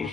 ဝက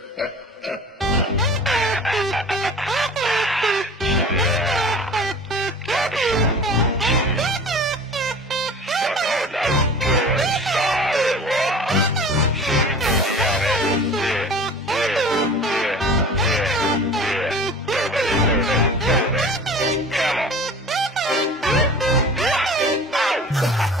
်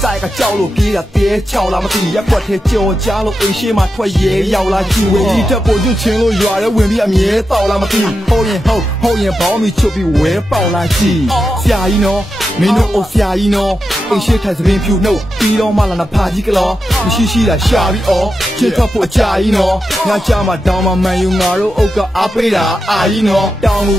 ဆိုင်ကကြောက်လို့ပြေးတာတဲချောက်လာမသိရက်ွက်ထဲကြော်ကြားလို့အိမ်ရှိမှထွက်ရဲရောက်လာကြည့်ဝေဒီတက်ပေါ်ကျွတ်ချင်းလို့ရွာထဲဝင်ပြီးအမြဲတောက်လာမသိဟုတ်ရင်ဟုတ်ဟုတ်ရင်ဘောင်းမီချွတ်ပြီးဝဲပေါက်လာကြည့်ဆရာကြီးနော်မင်းတို့အိုဆရာကြီးနော်အိမ်ရှိထိုင်စပင်းဖြူနှုတ်ပြီးတော့မှလာနာဖာကြီးကလောမရှိရှိတာရှာပြီးအော်ချစ်ထွက်ဖို့အကြာကြီးနော်ငါချမှာတောင်းမှမှန်ယူငါတို့အုတ်ကအားပေးတာအာကြီးနော်တောင်းလူ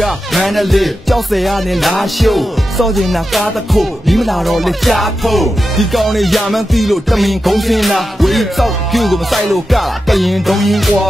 ကမန္တလေးကြောက်စရာနဲ့လာရှိုး စောကျင်နာကားတစ်ခုဒီမလာတော့လက်ချဖို့ဒီကောင်လေးရာမန်းသီးလို့တမင်ဂုံးစင်းတာဝေးစောက်ပြူကိုမဆိုင်လို့ကလာတရင်တုံးရင်ကွာ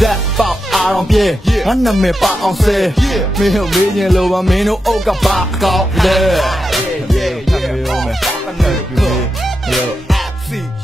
that pop အာရုံပြေငါနာမည်ပါအောင်ဆဲမင်းတို့မေးရင်လို့ပါမင်းတို့အုတ်ကပါကောက်လေ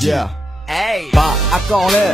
Yeah ဘာအကောင်လဲ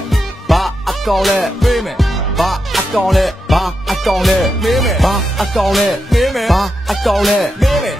ဘာအကောင်လဲမေးမယ်ဘာအကောင်လဲဘာအကောင်လဲမေးမယ်ဘာအကောင်လဲမေးမယ်ဘာအကောင်လဲမေးမယ်ဘာအ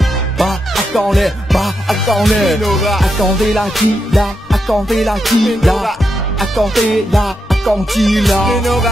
ကောင်လဲဘာအကောင်လဲအကောင်သေးလားကြီးလားအကောင်သေးလားကြီးလားအကောင်သေးလားအကောင်ကြီးလားမင်းတို့က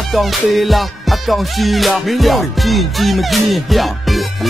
အကောင်သေးလားအကောင်ကြီးလားမင်းတို့ကြီးကြီးမကြီးရင်ဟျော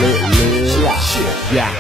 လေလေရှစ် yeah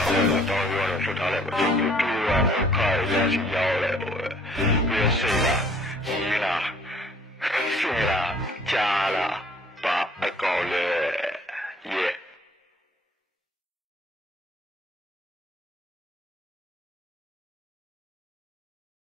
တောင်းရတော့ထွက်ထားလိုက်ပါတူတူရခါရရှိရောက်လဲဟိုပြီးစိတ်လားဒီလားစိတ်လားကြားလား